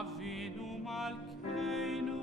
אבינו מלכנו,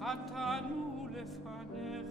חטאנו לפניך.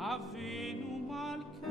אבינו מלכנו,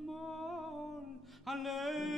חמול עלינו.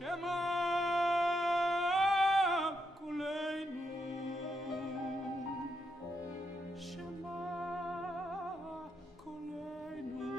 Che man culaini Che man culaini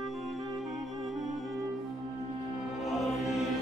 Ai tuoi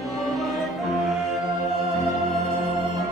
prego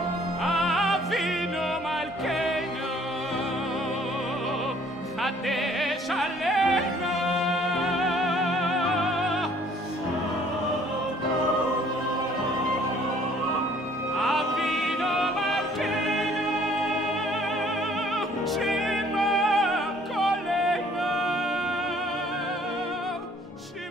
Avino